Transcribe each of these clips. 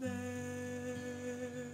there,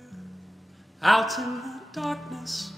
out in the darkness,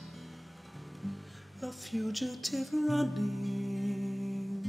a fugitive running,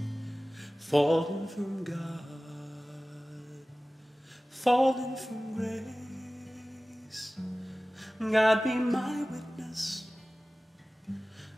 fallen from God, fallen from grace. God be my witness,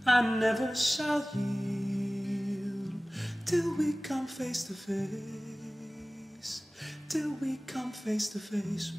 I never shall yield till we come face to face, till we come face to face.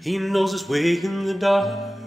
He knows his way in the dark,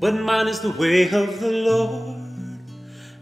but mine is the way of the Lord,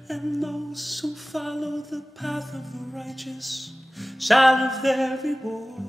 and those who follow the path of the righteous shall have their reward.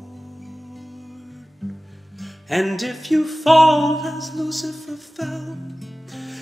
And if you fall as Lucifer fell,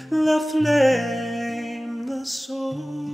the flame, the sword,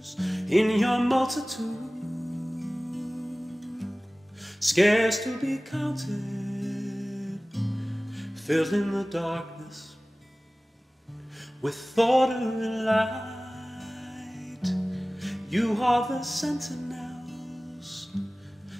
stars in your multitude, scarce to be counted, filled in the darkness with order and light. You are the sentinels,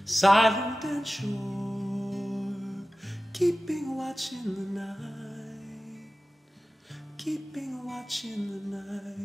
silent and sure, keeping watch in the night, keeping watch in the night.